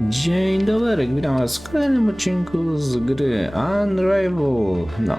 Dzień dobry, witam was w kolejnym odcinku z gry Unravel. No,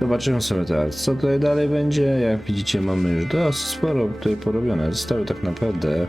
zobaczymy sobie teraz, co tutaj dalej będzie. Jak widzicie, mamy już dosyć sporo tutaj porobione. Zostały tak naprawdę,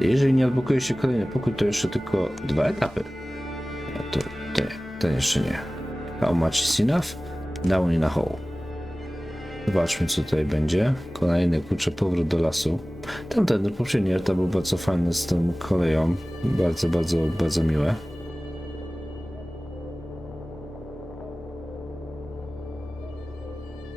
jeżeli nie odblokuje się kolejny pokój, to jeszcze tylko dwa etapy. To ten, ten jeszcze nie. How much is enough? Down in a hole. Zobaczmy, co tutaj będzie. Kolejny kurczę powrót do lasu. Tamten poprzedni etap był bardzo fajny z tą koleją. Bardzo, bardzo, bardzo miłe.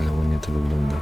Ale ładnie to wygląda.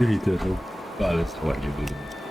Literal. Ale to ładnie wygląda.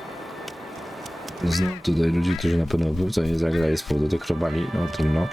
Tutaj ludzi, którzy na pewno w nie zagrali z powodu tych robali, no trudno.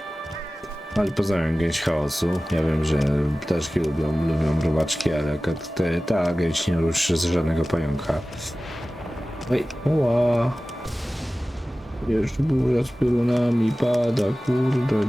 Ale pozdrawiam gęś chaosu. Ja wiem, że ptaszki lubią, lubią robaczki, ale te, ta gęś nie ruszy z żadnego pająka. Oj, ła. Jeszcze burza z piorunami pada, kurde.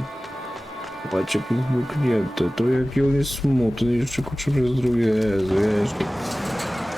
Patrz jak jest wyknięte, to jaki on jest smutny, jeszcze kurczę przez drugie, Jezu, jeszcze.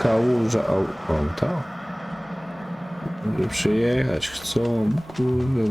Kałuża, au, auta? Może przyjechać, chcą, kurde.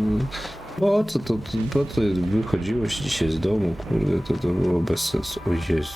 Po co to, po co wychodziło się dzisiaj z domu, kurde, to, to było bez sensu. O Jezu,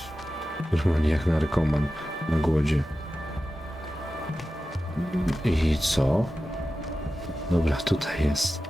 normalnie jak narkoman na głodzie. I co? Dobra, tutaj jest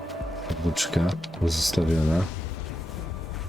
włóczka zostawiona.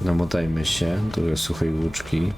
Namotajmy się do suchej włóczki.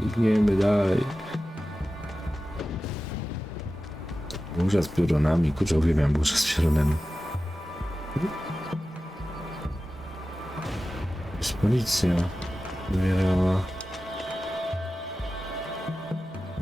Biegniemy dalej. Burza z piorunami, kurczę, uwielbiam burza z piorunami. Jest policja. Wybierała.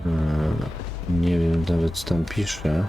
Eee, nie wiem nawet co tam pisze.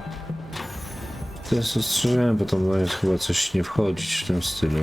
Jest ostrzeżenie, bo tam chyba coś nie wchodzić w tym stylu.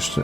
Jeszcze.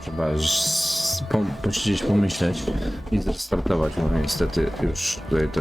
Trzeba s- pom- posiedzieć, pomyśleć i zrestartować, bo niestety już tutaj to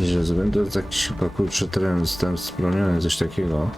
Nieźle zrobiłem, to jakiś chyba kurczę teren zostałem spełniony, coś takiego.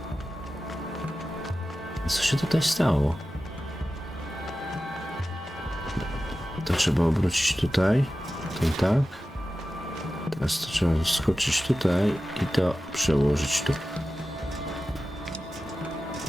Co się tutaj stało? To trzeba obrócić tutaj, to tak. Teraz to trzeba skoczyć tutaj i to przełożyć tu.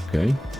Okej. E,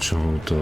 czemu to...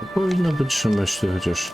To powinno wytrzymać to chociaż...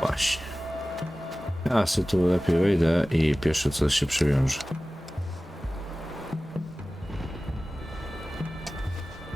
Właśnie. Ja sobie tu lepiej wejdę i pierwsze co się przewiąże.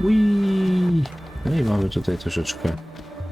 Ui. No i mamy tutaj troszeczkę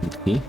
nitki.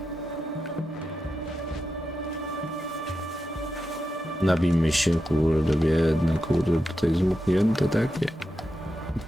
Nabijmy się, kurde, biedne, kurde, tutaj zmuknięte takie.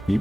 I...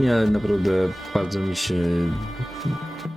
Nie, ale naprawdę bardzo mi się...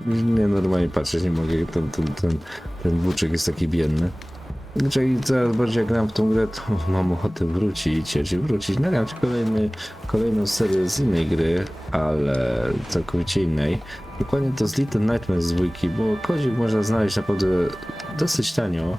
Nie, normalnie patrzeć nie mogę, ten, ten, ten, ten włóczek jest taki biedny. Czyli coraz bardziej jak gram w tą grę, to mam ochotę wrócić, czy wrócić, nagrać kolejny, kolejną serię z innej gry, ale całkowicie innej. Dokładnie to z Little Nightmares z dwójki, bo kodzik można znaleźć naprawdę dosyć tanio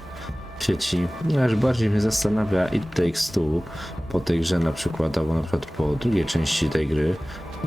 w sieci. Aż bardziej mnie zastanawia It Takes Two po tej grze na przykład, albo na przykład po drugiej części tej gry.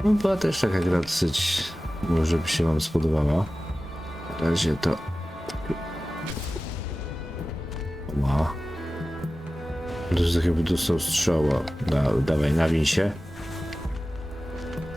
No, była też taka gra dosyć, może by się wam spodobała. Na razie to Ła. To jakby dostał strzała. Da, dawaj, nawin się.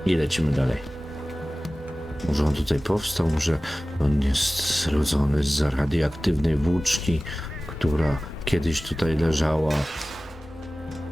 I lecimy dalej. Może on tutaj powstał, może on jest zrodzony z radioaktywnej włóczki, która kiedyś tutaj leżała.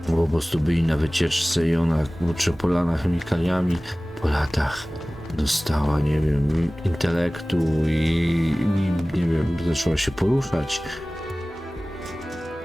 Po prostu byli na wycieczce i ona kurczę polana chemikaliami po latach dostała, nie wiem, intelektu i, i nie wiem, zaczęła się poruszać.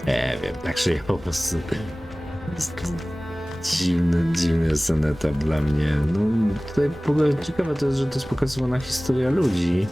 Nie wiem, także ja po prostu dziwny, dziwny etap dla mnie. No tutaj w ogóle ciekawe to jest, że to jest pokazywana historia ludzi.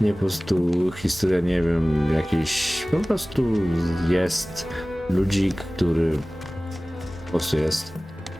Nie po prostu historia, nie wiem, jakiejś, po prostu jest ludzik, który po prostu jest.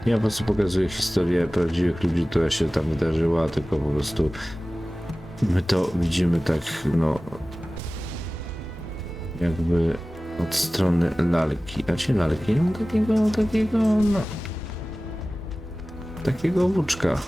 Nie po prostu pokazuje historię prawdziwych ludzi, która się tam wydarzyła, tylko po prostu my to widzimy tak, no jakby od strony lalki, a czy lalki, no takiego, takiego, no takiego włóczka.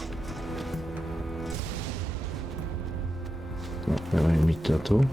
No, dawaj mi to tu.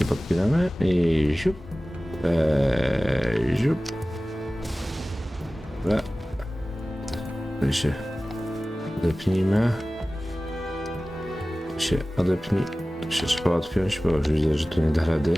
I podpinamy i ziup. Eee, ziup. Dobra. Tutaj się odepnijmy. Tu się odepnij. Tu się trzeba odpiąć, bo już widzę, że tu nie da rady.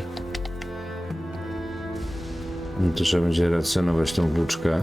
No to trzeba będzie racjonować tą włóczkę.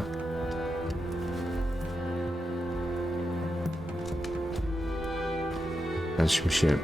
Dać mi się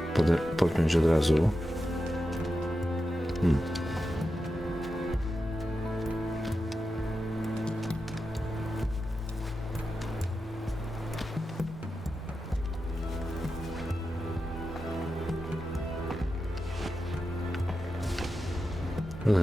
podpiąć od razu. Hmm.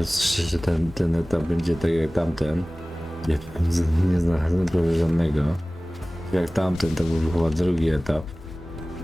Szczerze, ten, ten etap będzie tak jak tamten. Nie, nie znalazłem prawie żadnego. Jak tamten, to był chyba drugi etap.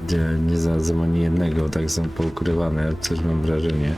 Gdzie nie znalazłem ani jednego, tak są poukrywane, coś mam wrażenie.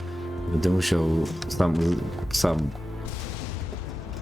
Będę musiał sam, sam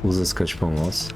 uzyskać pomoc.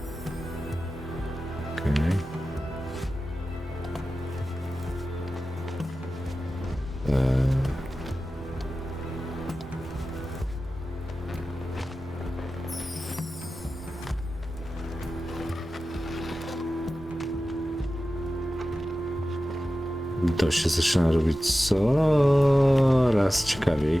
To się zaczyna robić coraz ciekawiej.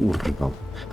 Urwał.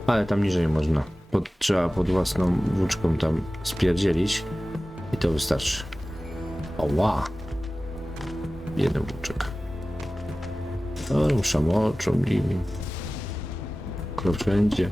Ale tam niżej można. Pod, trzeba pod własną włóczką tam spierdzielić i to wystarczy. Oła! Jeden włóczek. O, ruszam oczą nimi. Kro wszędzie.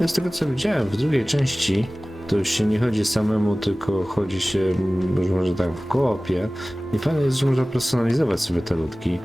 Ja z tego co widziałem w drugiej części, to już się nie chodzi samemu, tylko chodzi się już może tak w koopie. I fajne jest, że można personalizować sobie te ludki.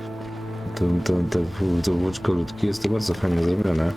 To, to, to, to włóczko ludki jest to bardzo fajnie zrobione.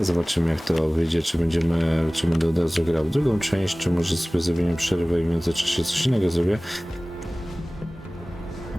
Zobaczymy jak to wyjdzie, czy będziemy, czy będę od razu grał drugą część, czy może sobie zrobię przerwę i w międzyczasie coś innego zrobię.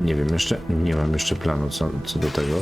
Nie wiem jeszcze, nie mam jeszcze planu co, co do tego.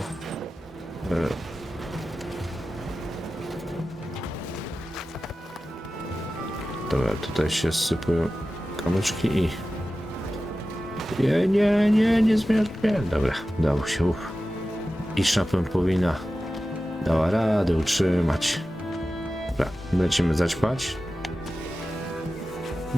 Dobra, tutaj się sypują kamyczki i... Nie, nie, nie, nie zmierz mnie. Dobra, dało się. Uff. I szapem powinna dała radę utrzymać. Dobra, lecimy zaćpać.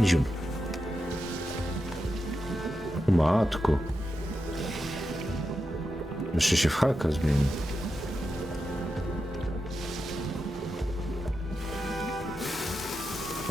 Zium. Matku. Jeszcze się w Halka zmieni.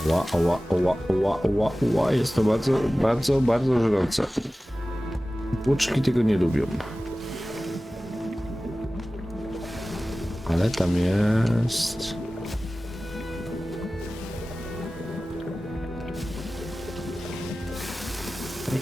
Ła, ła, ła, ła, ła, ła. Jest to bardzo, bardzo, bardzo żrące. Włóczki tego nie lubią. Ale tam jest...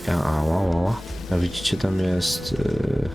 A, a, ła, ła, ła. A widzicie, tam jest... Yy,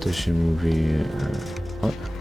to się mówi... Yy,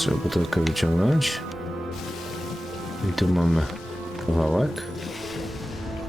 Trzeba butelkę wyciągnąć. I tu mamy kawałek.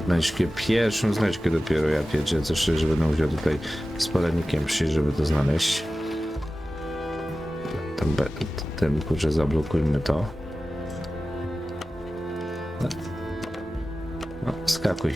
Znajdźkę, pierwszą znajdźkę dopiero ja pierdzie, co szczerze, będę musiał tutaj z palenikiem przyjść, żeby to znaleźć. tam tym kurczę zablokujmy to. No, skakuj.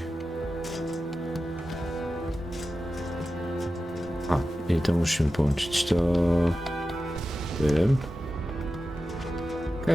A, i to musimy połączyć to tym.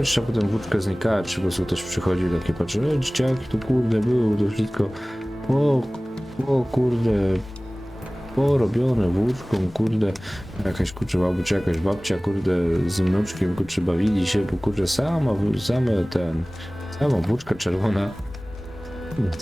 Trzeba potem włóczka znikała, czy po prostu ktoś przychodził takie patrzy, e, dzieciaki, to kurde było, to wszystko. Po, po kurde, porobione włóczką, kurde, jakaś kurczę babu, czy jakaś babcia, kurde, z wnuczkiem, kurczę, bawili się, bo kurczę, sama, same ten, sama włóczka czerwona,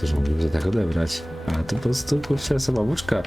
też mógłbym że tak odebrać, a to po prostu, kurczę, sama włóczka,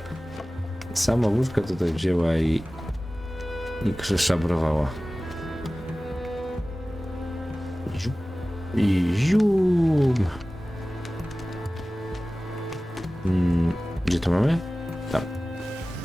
sama włóczka tutaj wzięła i, i krzysztabrowała. I zium. Mm, gdzie to mamy? Tam.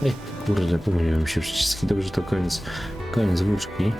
Ej, kurde, pomyliłem się przyciski. Dobrze, to koniec, koniec włóczki.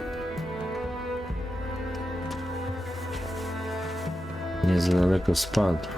Nie za daleko spadł.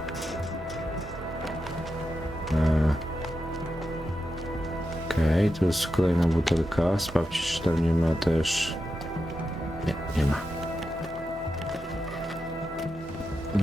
E, Okej, tu jest kolejna butelka. Sprawdźcie, czy tam nie ma też... Nie, nie ma.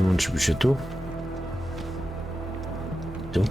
Dołączymy się tu. Tu.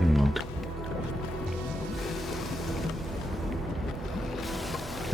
No.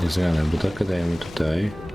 Jest rana, butelkę dajemy tutaj.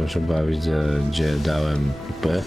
To chyba widzę, gdzie dałem P.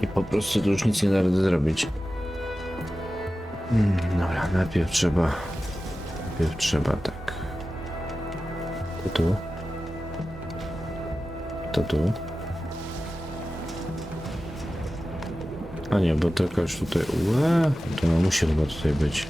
I po prostu tu już nic nie da rady zrobić. Mm, dobra, najpierw trzeba... Najpierw trzeba tak... To tu. To tu. A nie, bo tylko już tutaj... Ue, to no musi chyba tutaj być.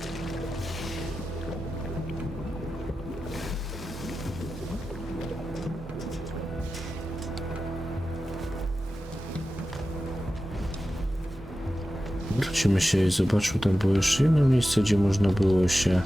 Wrócimy się i zobaczył, tam było jeszcze jedno miejsce, gdzie można było się...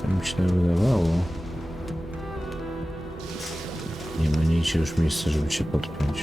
Tak mi się wydawało. Nie ma nigdzie już miejsca, żeby się podpiąć.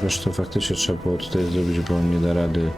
Zresztą faktycznie trzeba było tutaj zrobić, bo on nie da rady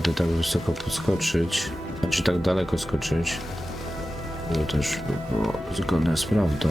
rady tak wysoko podskoczyć, znaczy tak daleko skoczyć. To też by było zgodne z prawdą.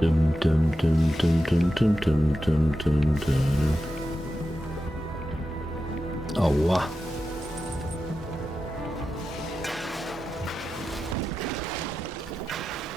Tym, tym, tym, tym, tym, tym, tym, tym, tym, tym. Oła.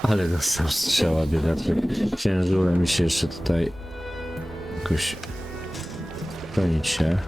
Ale dostał strzała biedaczek. Ciężulem mi się jeszcze tutaj jakoś bronić się.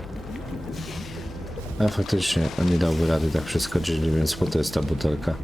A faktycznie on nie dałby rady tak przeskoczyć, więc po to jest ta butelka.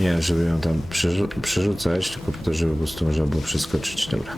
Nie, żeby ją tam przerzu- przerzucać, tylko po to, żeby po prostu można było przeskoczyć. Dobra.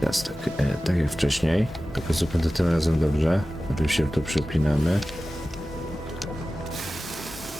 Teraz tak, e, tak jak wcześniej, tylko to tym razem dobrze. Się tu przepinamy.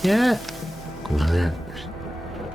Nie! Kurde.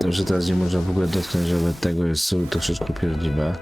Że teraz nie można w ogóle dotknąć nawet tego jest sól troszeczkę pierdliwe.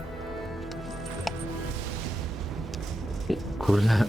Kurde.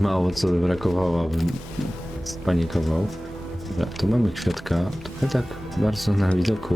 Mało co by brakowało, abym spanikował. Dobra, tu mamy kwiatka. Trochę tak bardzo na widoku.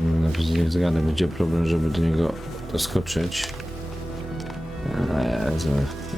Nawet nie zgadę, będzie problem, żeby do niego doskoczyć.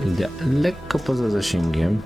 Idę lekko poza zasięgiem.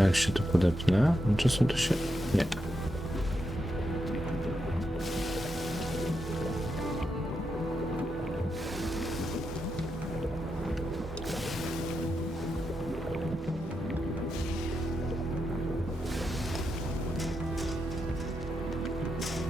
A jak się tu podepnę? No czasem to się... Nie.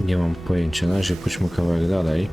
Nie mam pojęcia. Na razie pójdźmy kawałek dalej.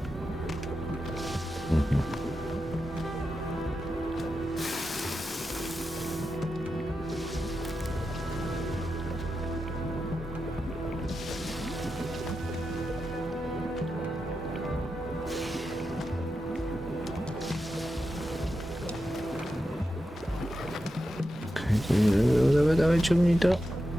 Ciągnij to.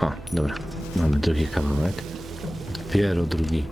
O, dobra. Mamy drugi kawałek. Dopiero drugi.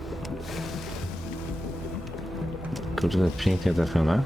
Kurde, pięknie trafione.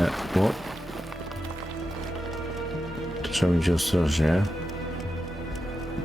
E, o. Trzeba być ostrożnie.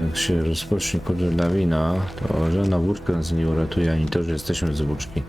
Jak się rozpocznie kurde lawina, to żadna włóczka nas nie uratuje, ani to, że jesteśmy z włóczki.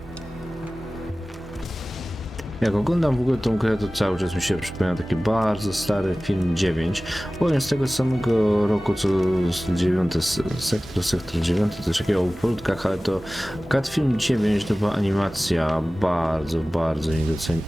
Jak oglądam w ogóle tą grę, to cały czas mi się przypomina taki bardzo stary film 9. Powiem z tego samego roku, co z 9 sektor, sektor 9, coś takiego o polutkach, ale to Cat Film 9 to była animacja bardzo, bardzo niedoceniona.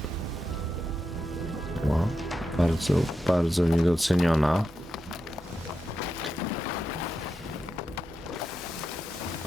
Bardzo, bardzo niedoceniona.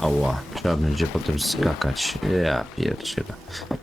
Ała, trzeba będzie potem skakać. Ja pierdzielę.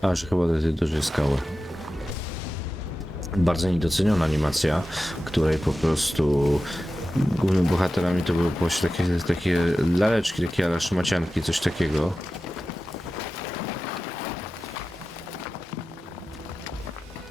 Aż chyba do tej dużej skały. Bardzo niedoceniona animacja, której po prostu głównymi bohaterami to były właśnie takie, takie laleczki, takie ale szmacianki, coś takiego.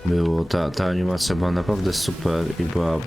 Było, ta, ta animacja była naprawdę super i była...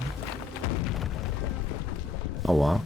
Ała.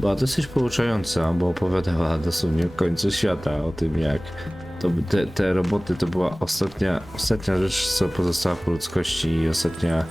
Była dosyć pouczająca, bo opowiadała dosłownie o końcu świata, o tym jak to, te, te roboty to była ostatnia, ostatnia rzecz, co pozostała po ludzkości i ostatnia,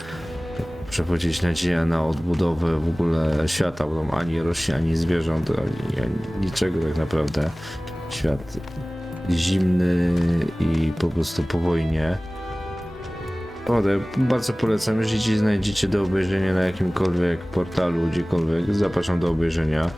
muszę powiedzieć, nadzieja na odbudowę w ogóle świata, bo tam ani rośnie, ani zwierząt, ani, ani niczego tak naprawdę. Świat zimny i po prostu po wojnie. Naprawdę, bardzo polecam, jeżeli znajdziecie do obejrzenia na jakimkolwiek portalu, gdziekolwiek, zapraszam do obejrzenia.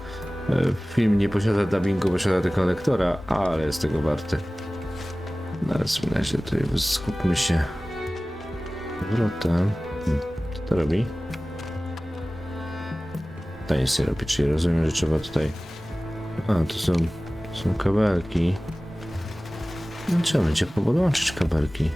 E, Film nie posiada dubbingu, posiada tylko lektora, ale jest tego warty. No ale razie tutaj skupmy się powrotem. Co to robi? To nic nie robi, czyli rozumiem, że trzeba tutaj... A, to są, to są kabelki. No trzeba będzie podłączyć kabelki.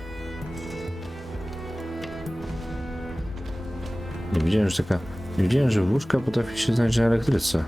Nie widziałem, że taka... Nie widziałem, że włóczka potrafi się znaleźć na elektryce.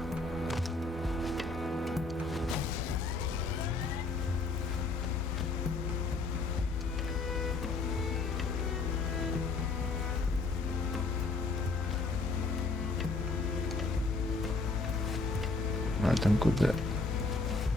Ale tam kurde...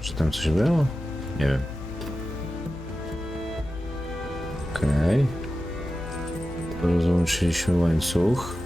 Czy tam coś było? Nie wiem. Okej. Okay. Rozłączyliśmy łańcuch.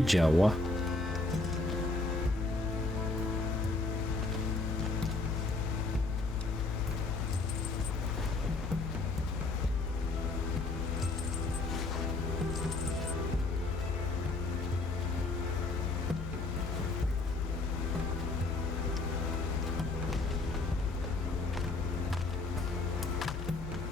Nie działa.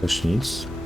Też nic.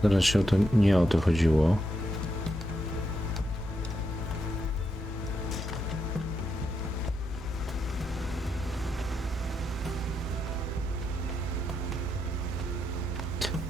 Starać się o to, nie o to chodziło.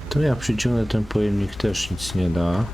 To ja przyciągnę ten pojemnik też nic nie da.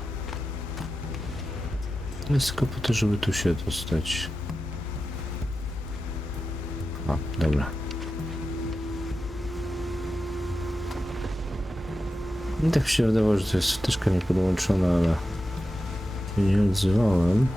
Jest tylko po to, żeby tu się dostać. O, dobra. Mi tak się wydawało, że to jest wtyczka niepodłączona, ale nie odzywałem.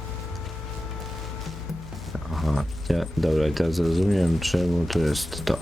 Aha, ja, dobra, i teraz zrozumiałem czemu to jest to.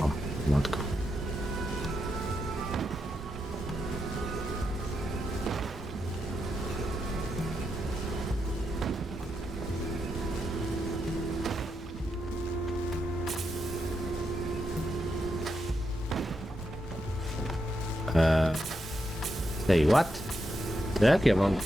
O, matko. What? Jak ja mam...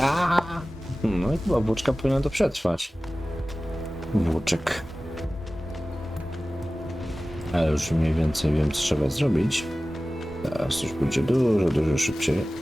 Aaaa! No i chyba włóczka powinna to przetrwać. Włóczek. Ale już mniej więcej wiem, co trzeba zrobić. Teraz już będzie dużo, dużo szybciej.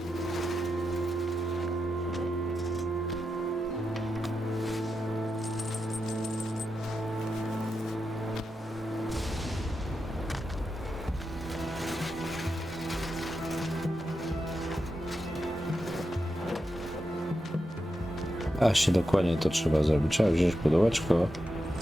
A się dokładnie to trzeba zrobić. Trzeba wziąć pudełeczko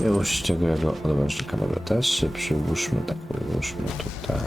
i użyć tego jako odłącznika. Dobra, teraz się przyłóżmy, tak przyłóżmy tutaj.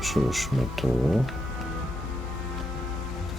Przyłóżmy tu.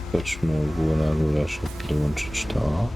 Skoczmy w górę na górę, żeby podłączyć to.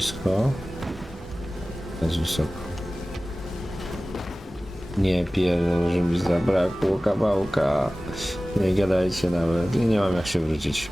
Nisko. Jest wysoko. Nie pierdol, że mi zabrakło kawałka. Nie gadajcie nawet. I nie mam jak się wrócić.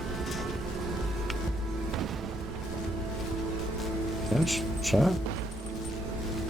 Wiesz? Muszę?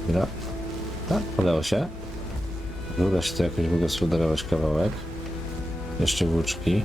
Dobra. Tak, udało się. Uda się to jakoś wygospodarować kawałek. Jeszcze włóczki.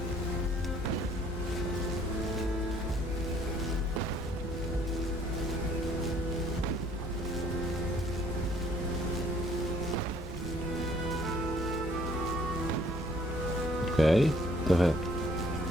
Okej, trochę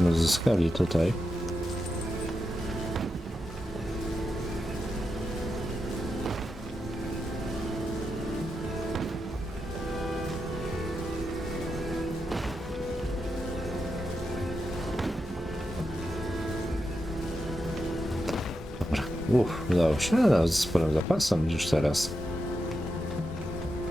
my zyskali tutaj. Dobra, uff, udało się, no, z sporym zapasem już teraz.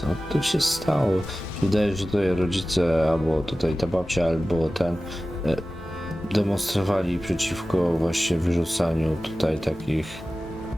Co tu się stało? Wydaje się, że tutaj rodzice, albo tutaj ta babcia, albo ten e, demonstrowali przeciwko właśnie wyrzucaniu tutaj takich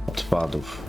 odpadów.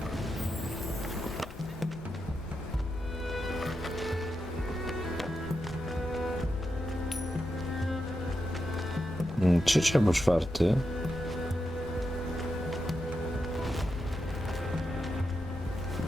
Mm, Trzeci albo czwarty.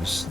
Jest-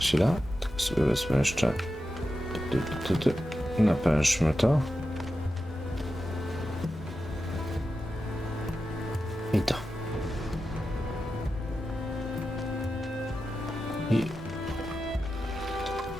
Chwila, tak sobie wezmę jeszcze. Tu, tu, tu. Naprężmy to. I to. I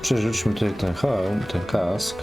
przerzućmy tutaj ten hełm, ten kask.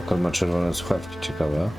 Akurat ma czerwone słuchawki, ciekawe.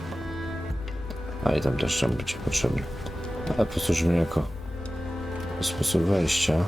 A i tam też tam będzie potrzebny. Ale posłużymy jako sposób wejścia.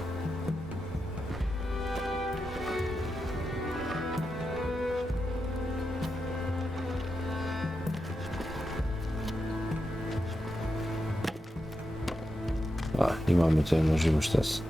I mamy tutaj możliwość teraz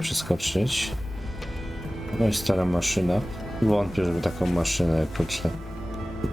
przeskoczyć. No i stara maszyna. Wątpię, żeby taką maszynę kurczę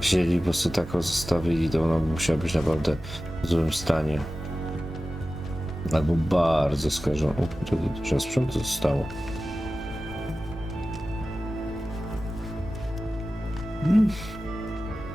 wzięli, po prostu taką zostawili, to ona musiała być naprawdę w złym stanie. Albo bardzo skażona. O, tutaj dużo sprzętu zostało. Mm.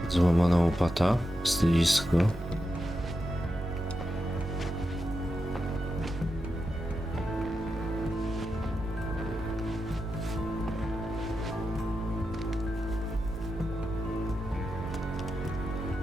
Złamana łopata, stylisko.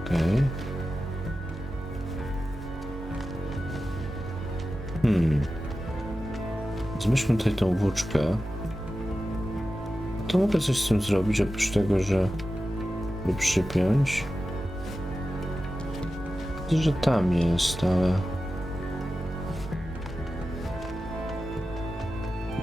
Okej. Hmm. Zmyślmy tutaj tą włóczkę. To mogę coś z tym zrobić, oprócz tego, że przypiąć. Widzę, że tam jest, ale...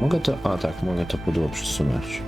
Mogę to... A tak, mogę to pudło przesunąć.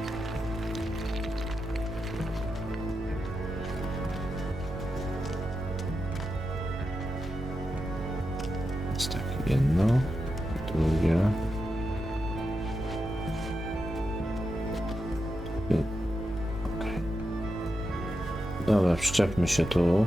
Się tu.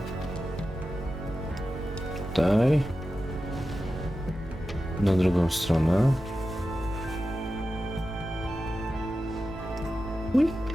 Tutaj. Na drugą stronę.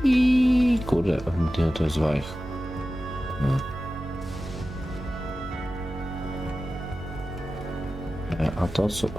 I kurde, nie, to jest wajch. No. E, A to co? E,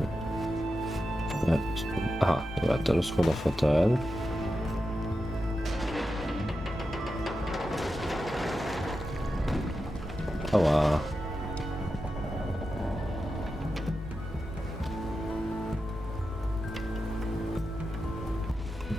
Aha, dobra, to rozkłada fotel.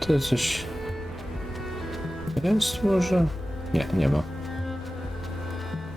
To coś... Jest może? Nie, nie ma.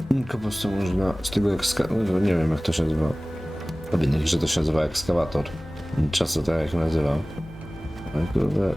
Tylko po prostu można z tego jak ska... no, Nie wiem jak to się nazywa. Innej grze to się nazywa ekskawator. Często tak jak nazywam. Ale.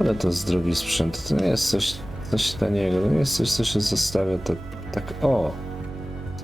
Ale to jest drogi sprzęt, to nie jest coś, coś taniego, to nie jest coś, co się zostawia to tak o.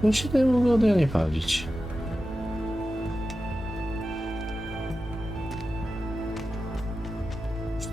To się tutaj w ogóle nie palić.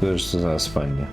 To już to zaraz fajnie.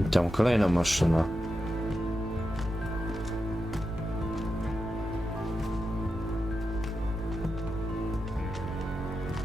I tam kolejna maszyna.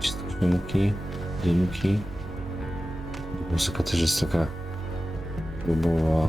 Skrzynki, dymki. Muzyka też jest taka próbowała.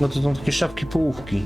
No to są takie szafki połówki.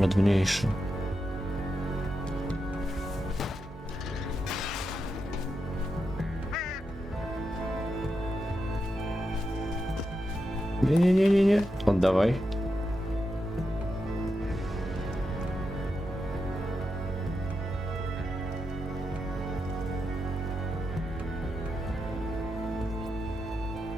Ładniejsze. Nie, nie, nie,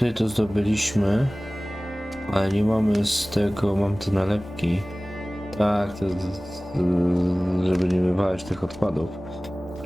tutaj to zdobyliśmy. Ale nie mamy z tego, mam te nalepki. Tak, to, yy, żeby nie wywalać tych odpadów.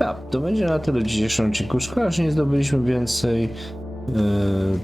Ja, to będzie na tyle w dzisiejszym odcinku. Szkoda, że nie zdobyliśmy więcej yy,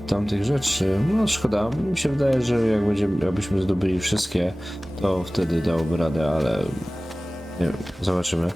tamtych rzeczy. No szkoda, mi się wydaje, że jak będzie, jakbyśmy zdobyli wszystkie, to wtedy dałoby radę, ale nie wiem, zobaczymy.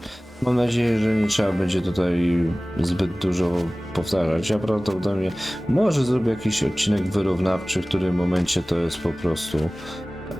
Mam nadzieję, że nie trzeba będzie tutaj zbyt dużo powtarzać. Ja prawdopodobnie może zrobię jakiś odcinek wyrównawczy, w którym momencie to jest po prostu,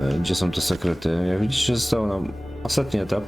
e, gdzie są te sekrety. Jak widzicie, został nam ostatni etap.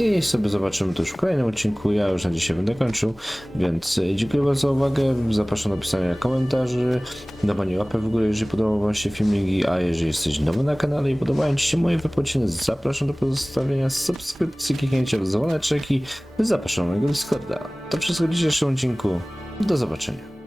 I sobie zobaczymy to już w kolejnym odcinku. Ja już na dzisiaj będę kończył, więc e, dziękuję bardzo za uwagę. Zapraszam do pisania komentarzy, dawania łapy w górę, jeżeli podobał Wam się filmiki, a jeżeli jesteś nowy na kanale i podobają Ci się moje wypociny, zapraszam do pozostawienia subskrypcji, kliknięcia w dzwoneczek i zapraszam na mojego Discorda. To wszystko w dzisiejszym odcinku. Do zobaczenia.